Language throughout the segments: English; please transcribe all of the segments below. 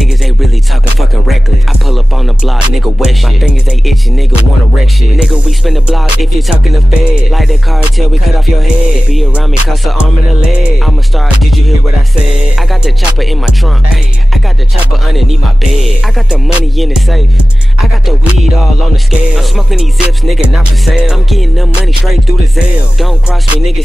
Niggas, they really talking fucking reckless. I pull up on the block, nigga, wet shit. My fingers, they itchy, nigga, wanna wreck shit. Nigga, we spin the block if you talking to fed. Like the cartel, we cut off your head. Be around me, cost an arm and a leg. I'ma start. did you hear what I said? I got the chopper in my trunk. Ay, I got the chopper underneath my bed. I got the money in the safe. I got the weed all on the scale. I'm smoking these zips, nigga, not for sale. I'm getting the money straight through the Zelle. Don't cross me, nigga,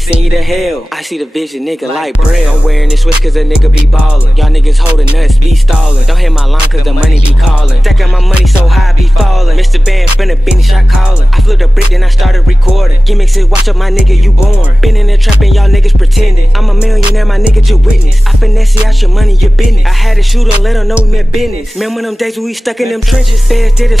send you to hell. I see the vision, nigga, like braille. I'm wearing this switch cause a nigga be ballin'. Y'all niggas holding nuts, be stallin'. Don't hit my line cause the money be calling. Stacking my money so high, be fallin'. Mr. Band finna Benny shot callin'. I flipped a brick, then I started recording. Gimmicks is watch up my nigga, you born. Been in the trap and y'all niggas pretending. I'm a millionaire, my nigga, you witness. I finesse out your money, your business. I had to shoot her, let her know we meant business. Remember them days when we stuck in them trenches? Feds did it,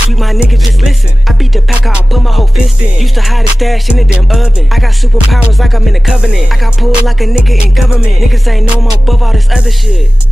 sweet my nigga, just listen. I beat the pack out, I put my whole fist in. Used to hide a stash in the damn oven. I got superpowers like I'm in a covenant. I got pulled like a nigga in government. Niggas ain't no more above all this other shit.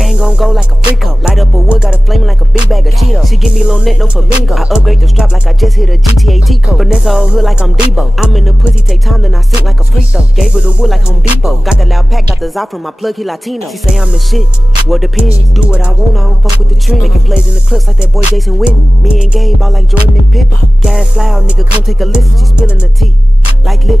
Gon' go like a freako. Light up a wood, got a flame like a big bag of Cheetos. She give me little net, no flamingo. I upgrade the strap like I just hit a GTA T code. Finesse her hood like I'm Debo. I'm in the pussy, take time, then I sink like a free. Gave her the wood like Home Depot. Got the loud pack, got the zop from my plug, he Latino. She say I'm the shit. Well, depends. Do what I want, I don't fuck with the trend. Making plays in the clips like that boy Jason Witten. Me and Gabe all like Jordan and Pippen. Gas loud, nigga, come take a listen. She spilling the tea. Like lip,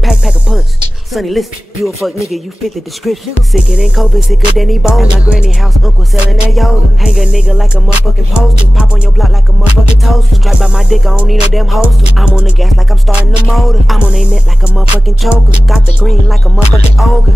pack, pack a punch. Sunny list, you a fuck nigga, you fit the description. Sicker than COVID, sicker than Ebola. My granny house, uncle selling that Yoda. Hang a nigga like a motherfucking poster. Pop on your block like a motherfucking toaster. Strike by my dick, I don't need no damn holster. I'm on the gas like I'm starting the motor. I'm on they neck like a motherfucking choker. Got the green like a motherfucking ogre.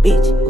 Bitch.